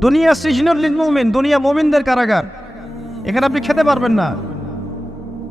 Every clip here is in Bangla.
দুনিয়া সৃজনুল মুমিন, দুনিয়া মুমিনদের কারাগার। এখানে আপনি খেতে পারবেন না।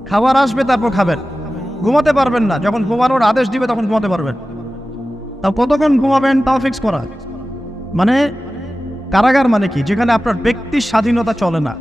খাবার আসবে, তারপর খাবেন। ঘুমাতে পারবেন না। যখন ঘুমানোর আদেশ দিবে, তখন ঘুমাতে পারবেন। তাও কতক্ষণ ঘুমাবেন, তাও ফিক্স করা। মানে কারাগার মানে কি? যেখানে আপনার ব্যক্তির স্বাধীনতা চলে না।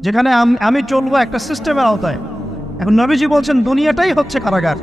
যেখানে আমি চলবো একটা সিস্টেমের আওতায়। এখন নবীজি বলছেন, দুনিয়াটাই হচ্ছে কারাগার।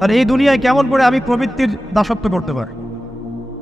আর এই দুনিয়ায় কেমন করে আমি প্রবৃত্তির দাসত্ব করতে পারি?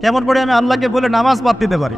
কেমন করে আমি আল্লাহকে বলে নামাজ বাদ দিতে পারি?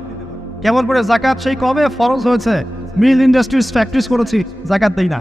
কেমন করে জাকাত? সেই কবে ফরজ হয়েছে। মিল ইন্ডাস্ট্রিজ ফ্যাক্টরিজ করেছি, জাকাত দেই না।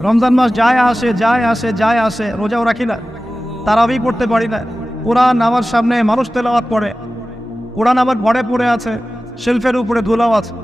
রমজান মাস যায় আসে যায় আসে যায় আসে, রোজাও রাখি না। তারাবি পড়তে পারি না। কোরআন আমার সামনে মানুষ তেলাওয়াত পড়ে কোরআন আমার ঘরে পড়ে আছে, শেলফের উপরে ধুলাও আছে।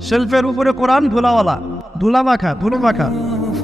শেলফের উপরে কোরআন ধুলাওয়ালা। ধুলা মাখা ধুলো মাখা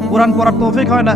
কোরআন পড়ার তৌফিক হয় না।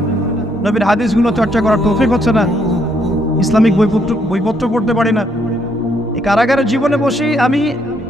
নবীর হাদিসগুলো চর্চা করার তৌফিক হচ্ছে না। ইসলামিক বইপত্র বইপত্র পড়তে পারি না। এই কারাগারের জীবনে বসেই আমি